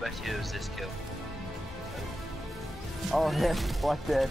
bet you it was this kill. Oh, yeah, What this?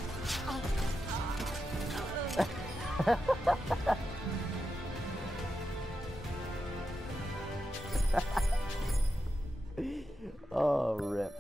oh, rip.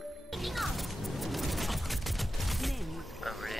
Oh, really?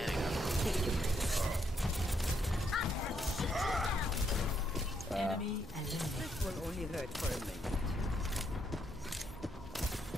Enemy eliminated. This will only hurt for a minute.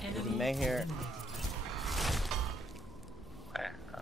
Enemy May here. Oh. Uh.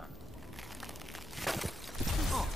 Oh,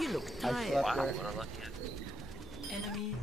you look I tired. slept Wow, what a lucky. Enemy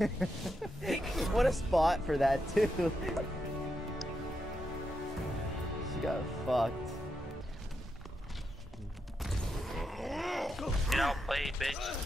eliminated. what a spot for that, too. she got fucked. Get out, play, bitch.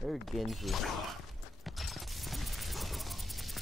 They're Genji.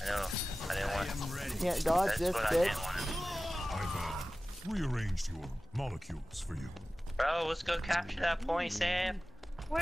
I know. I didn't want. Can't dodge That's this, what bitch. I've uh, rearranged your molecules for you. Bro, let's go capture that point, Sam. Woo!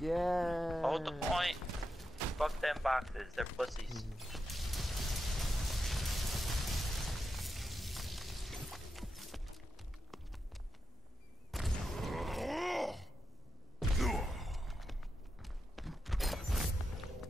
Yeah. Hold the point. Fuck them boxes. They're pussies.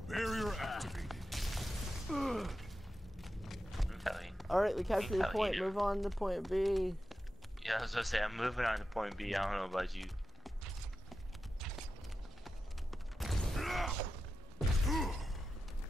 Barrier activated. I'm telling you. Alright, we captured the point. you- Move on to point B. Yeah, I was gonna say, I'm moving on to point B. I don't know about you.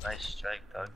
Nice strike, Doug.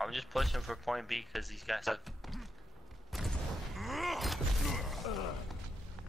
I'm just pushing for point B because these guys suck.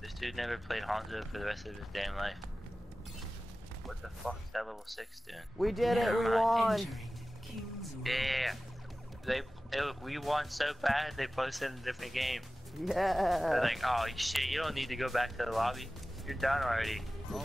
This dude never played Hanzo for the rest of his damn life. What the fuck is that level 6 doing? We did it. Never We mind. won. Entering King's Row. Yeah! They, they, we won so bad, they posted in a different game. They're Yeah. like, oh shit, you don't need to go back to the lobby. You're done already. No,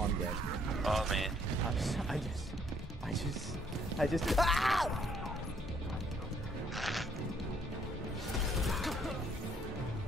I'm dead. Oh man. I just, I just, I just, I just. Ah!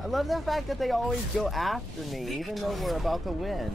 I love the fact that they always go after me, even though we're about to win.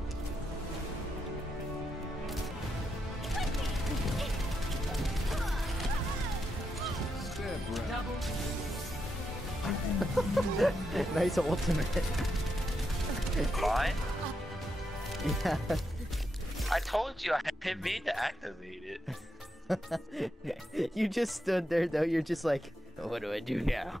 you just stood there though. You're just like, what do I do now?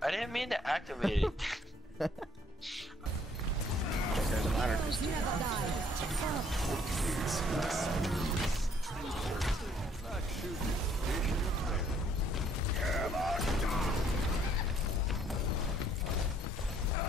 I didn't mean to activate it.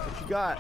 What you got?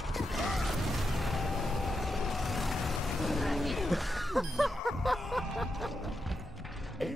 My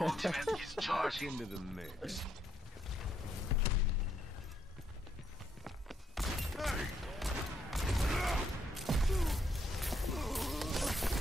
ultimate is charging into the mix.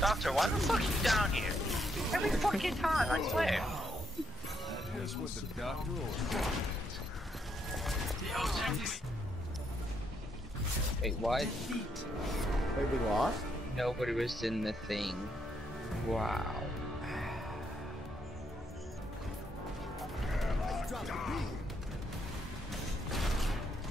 Doctor, why the fuck are you down here? Every fucking time, I swear. That's what the doctor. Wait, what? Wait, we lost? Nobody was in the thing. Wow.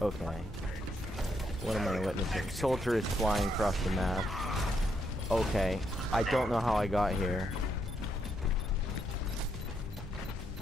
Okay. What am I witnessing? Soldier is flying across the map. Okay. I don't know how I got here.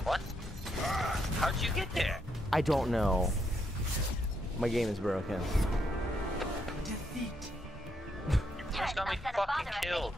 What? How'd you get there? I don't know. My game is broken. defeat. You just got me fucking killed.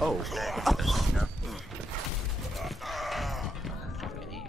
Oh. Fucking hate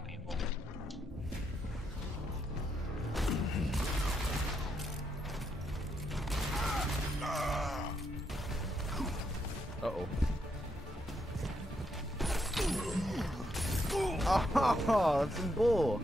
Oh, that's some bull.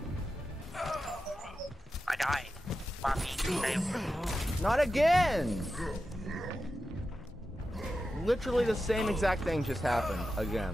I died. Mommy, Not again! Literally the same exact thing just happened again.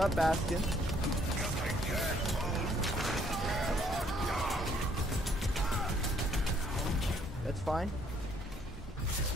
Up, Bastion? That's fine.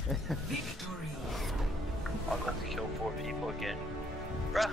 I'll go to kill four people again. Bruh.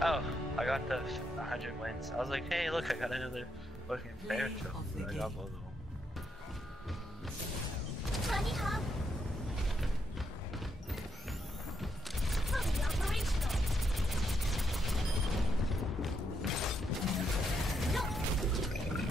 Oh, I got the 100 wins. I was like, hey, look, I got another fucking fair trophy. I got both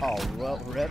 Oh, well, rip.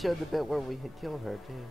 Showed the bit where we had killed her too.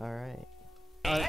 All right. Uh,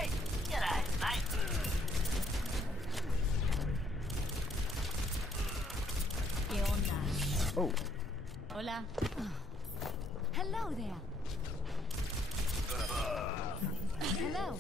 ¿Qué onda? Oh, Hola. Hello there. Hello.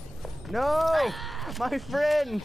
no, my friend.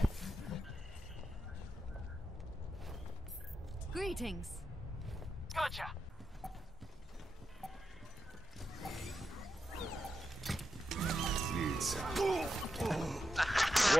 Greetings.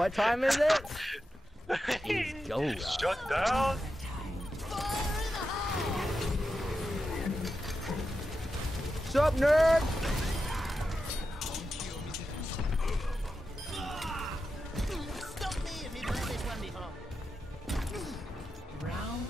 What time is it? Let's go. Shut down! What's up, nerd?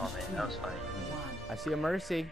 Oh man, that was funny. I see a Mercy.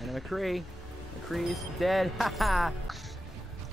And a McCree. McCree's dead. Haha.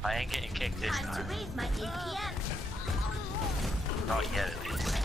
I ain't getting kicked this time. Not yet, at least.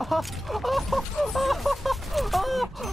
oh,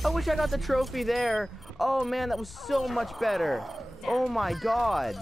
I wish I got the trophy there. Oh man, that was so much better. Oh my god.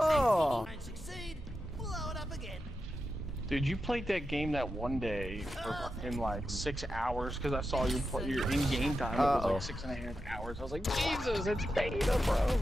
Oh. Dude, you played that game that one day for in like six hours because I saw you play your in-game time. It was Uh-oh. like six and a half hours. I was like, Jesus, it's beta, bro.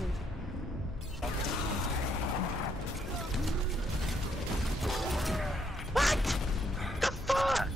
What the fuck?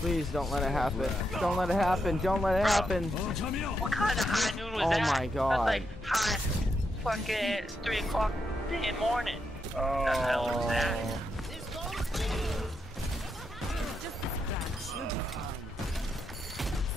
Please don't let it happen. Don't let it happen. Don't let it happen. What kind of high noon was Oh that? my That's God. like high fucking it's 3 o'clock in the morning. The hell was that?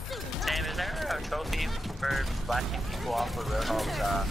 Oh, Sam, is there a trophy for blasting people off of Roadhog's uh,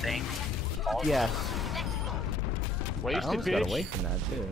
thing? Also? Yes. I wasted almost got away from that too.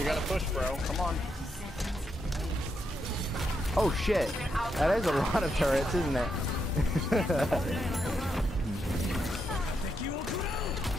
You gotta push, bro. Come on. Oh shit. That is a lot of turrets, isn't it?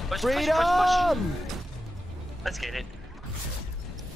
Push, push, push, push. Freedom! Let's get it.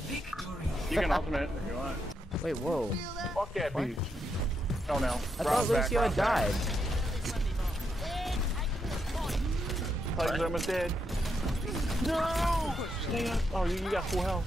Victory. You can ultimate if you want. Wait, whoa. Fuck that beach. Oh no. I thought Rob's back, Lucio had Rob's back. died. Titan's almost dead. No! Stay up. Oh, you, you got full health.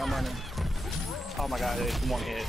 I'm running. Oh my god, it's one hit.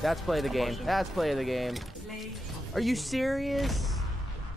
That's play the game. That's play the game. Are you serious?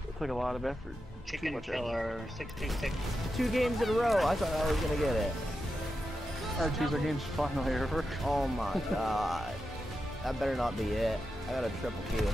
It took a lot of effort. Chicken much killer 666. Two games in a row. I thought I was gonna get it. Alright, geez, game's finally over. Oh my god. That better not be it. I got a triple kill.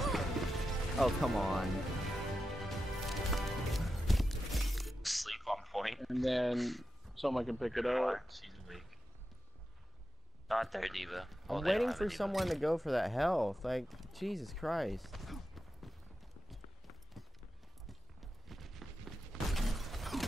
Oh, come on. Sleep on point. And then someone can pick it up. Not there, D.Va. I'm Oh, don't waiting for someone to go for that health. Like, Jesus Christ.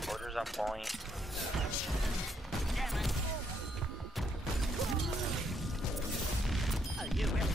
Orders on point.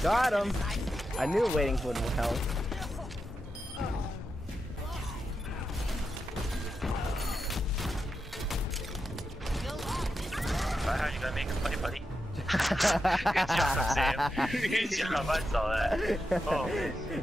Got him! I knew waiting would help. Job, Sam. Good job, I saw that. Oh.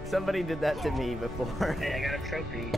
Somebody did that to me before. Hey, I got a trophy.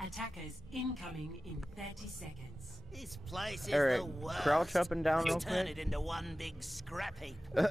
Attackers incoming in 30 seconds. This place is Eric, the worst. crouch up and down you real turn it into one big scrap heap.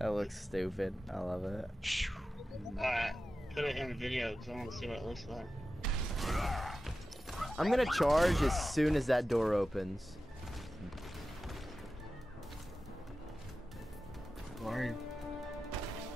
That looks stupid. I love it. Alright, put it in the video because I want to see what it looks like. I'm gonna charge as soon as that door opens.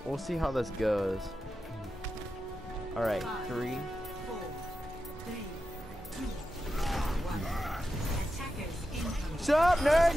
We'll see how this goes. Alright, three. four, three, two, one. Attackers up, nerd!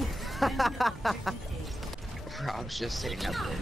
Rob's just sitting up there.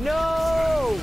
No!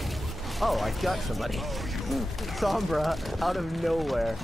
Oh, I got somebody. Sombra, out of nowhere.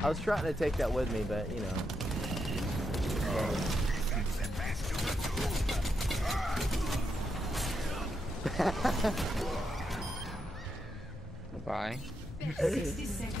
I was trying to take that with me, but you know. Bye. 60 seconds.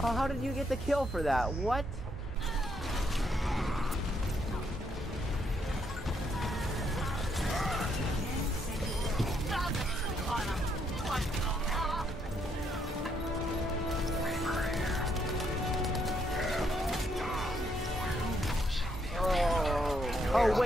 Oh, how did you get the kill for that? What?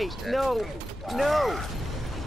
Wait, no, no!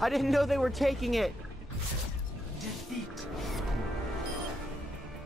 I didn't know they were taking it. Defeat.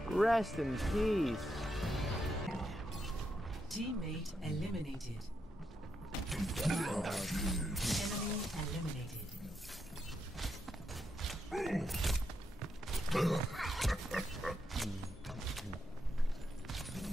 Rest in peace. Teammate eliminated. Enemy eliminated.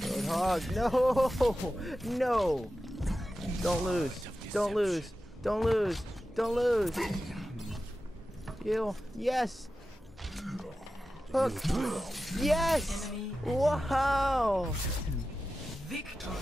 Roadhog, no, no! Don't lose, don't lose, don't lose, don't lose. Kill, yes. Hook, yes. Wow. victory.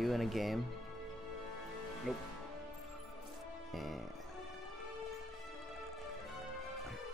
You in a game? Nope. Eh.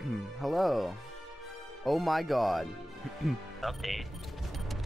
Hello. Oh my god. Update.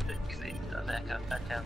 Because they back up, back down.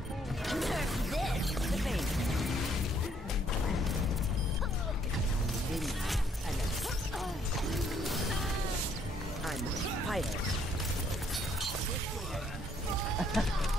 I'm fired.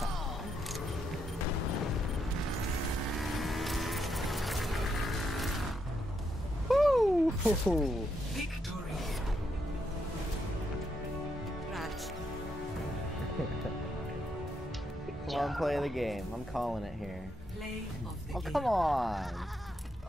Woo! Victory. Come on, play the game. I'm calling it here. Play of the Oh, game. come on.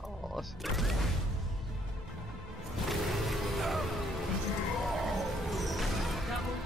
Oh, Double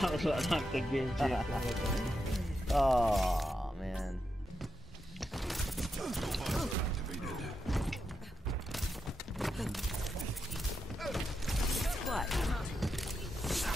That was what I like the game. Oh,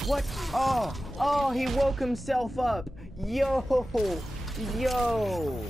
What? Oh, oh, he woke himself up. Yo, yo.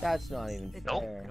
That's not even Nope. fair.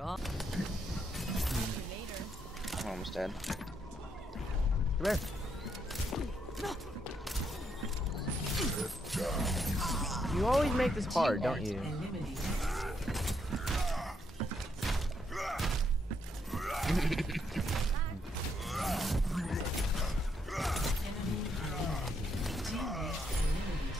I'm almost dead. Come here. You always make this hard, don't you?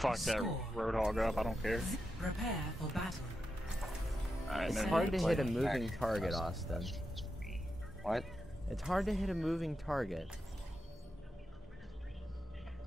Fuck that Score. roadhog up. I don't care. Prepare for battle. Alright, It's hard to mind. hit a moving target, Austin. What? It's hard to hit a moving target.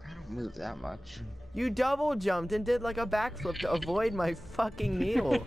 I don't move that much. You double jumped and did like a backflip to avoid my fucking needle.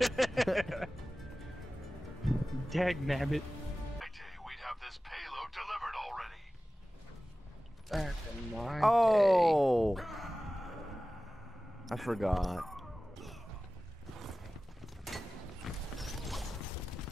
Dag nabbit. we'd have this payload delivered already. Back in my day. oh! I forgot.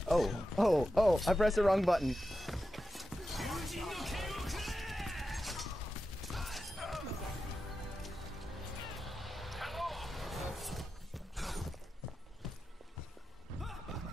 Oh, oh, oh, I pressed the wrong button.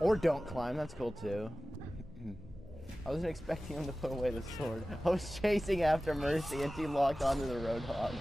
Or don't climb, that's cool too. I wasn't expecting him to put away the sword. I was chasing after Mercy and she locked onto the Roadhog.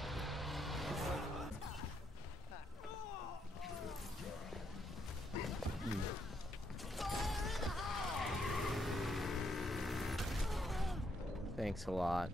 Thanks a lot.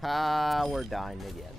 Ah, we're dying together.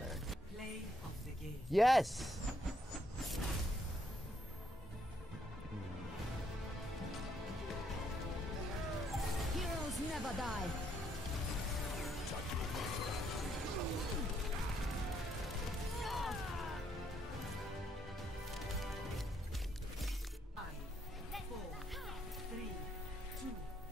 Yes!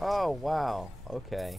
Oh, wow. Okay.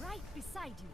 Right beside you.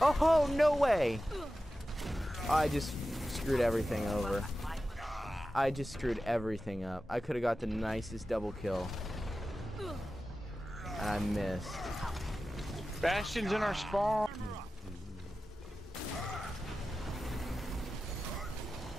Oh, no way! I just screwed everything over. I just screwed everything up. I could have got the nicest double kill. And I missed. Bastion's in our spawn.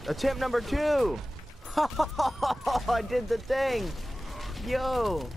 Attempt number two! I did the thing! Yo!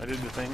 I did the thing.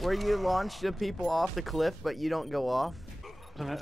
Where you launch the people off the cliff, but you don't go off? Come on,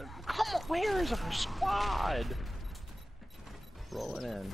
where is our squad? Rolling in.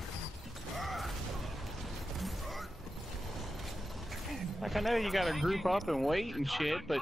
Like I know you gotta group up and wait and shit, but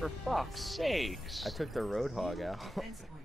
for fuck's sakes. I took the Roadhog out.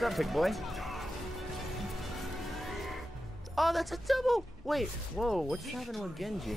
What's up, big boy? Oh, that's a double! Wait, whoa, what's happening with Genji?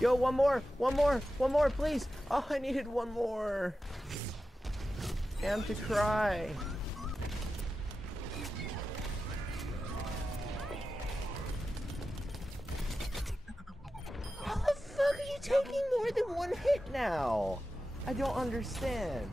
Yo, one more, one more, one more, please! Oh, I needed one more! Am to cry. More than one hit now? I don't understand.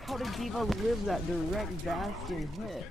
How did D.Va live that direct Bastion hit?